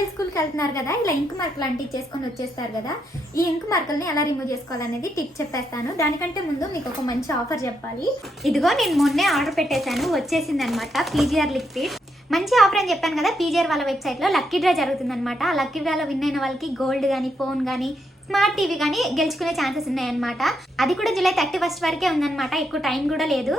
పిల్లలు స్కూల్కి వెళ్తున్నారు కదా ఇలా ఇంకు మార్కులు అంటించేసుకొని వచ్చేస్తారు కదా ఈ ఇంక్ మార్కుల్ని ఎలా రిమూవ్ చేసుకోవాలనేది టిప్ చెప్పేస్తాను. దానికంటే ముందు మీకు ఒక మంచి ఆఫర్ చెప్పాలి. ఇదిగో నేను మొన్నే ఆర్డర్ పెట్టేశాను వచ్చేసింది అనమాట పీజీఆర్ లిక్విడ్ మంచి ఆఫర్ అని చెప్పాను కదా పీజీఆర్ వాళ్ళ వెబ్సైట్లో లక్కీ డ్రా జరుగుతుందన్నమాట ఆ లక్కీ డ్రాలో విన్ అయిన వాళ్ళకి గోల్డ్ కానీ ఫోన్ కానీ స్మార్ట్ టీవీ కానీ గెలుచుకునే ఛాన్సెస్ ఉన్నాయన్నమాట. అది కూడా జూలై థర్టీ ఫస్ట్ వరకే ఉందన్నమాట. ఎక్కువ టైం కూడా లేదు.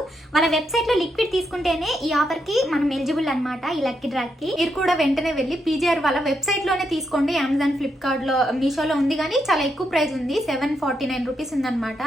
వాళ్ళ వెబ్సైట్లో లిక్విడ్ తీసుకుంటేనే ఈ ఆఫర్కి మనం ఎలిజిబుల్ అన్నమాట ఈ లక్కీ డ్రాకి. మీరు కూడా వెంటనే వెళ్ళి పీజీఆర్ వాళ్ళ వెబ్సైట్లోనే తీసుకోండి. అమెజాన్ ఫ్లిప్కార్ట్లో మీషోలో ఉంది కానీ చాలా ఎక్కువ ప్రైస్ ఉంది. సెవెన్ ఫార్టీ నైన్ రూపీస్ ఉందన్నమాట.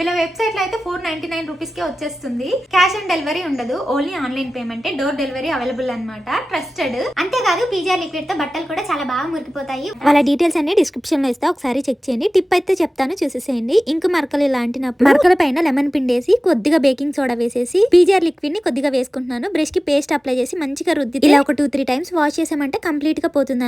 వీళ్ళ వెబ్సైట్లో అయితే ఫోర్ నైన్టీ నైన్ రూపీస్కే వచ్చేస్తుంది. క్యాష్ ఆన్ డెలివరీ ఉండదు. Only online payment. Door delivery available అనమాట ట్రస్టెడ్. అంతేకాదు పీజీఆర్ లిక్విడ్తో బట్టలు కూడా చాలా బాగా మురికిపోతాయి. వాళ్ళ డీటెయిల్స్ అన్ని డిస్క్రిప్షన్లో ఇస్తా. ఒకసారి చెక్ చేయండి. టిప్ అయితే చెప్తాను చూసేసేయండి. ఇంక మరకలు ఇలాంటి మరకల పైన లెమన్ పిండేసి కొద్దిగా బేకింగ్ సోడా వేసేసి పీజర్ లిక్విడ్ని కొద్దిగా వేసుకుంటున్నాను. బ్రష్కి పేస్ట్ అప్లై చేసి మంచిగా రుద్ది ఇలా ఒక టూ త్రీ టైమ్స్ వాష్ చేసామంటే కంప్లీట్గా పోతుంది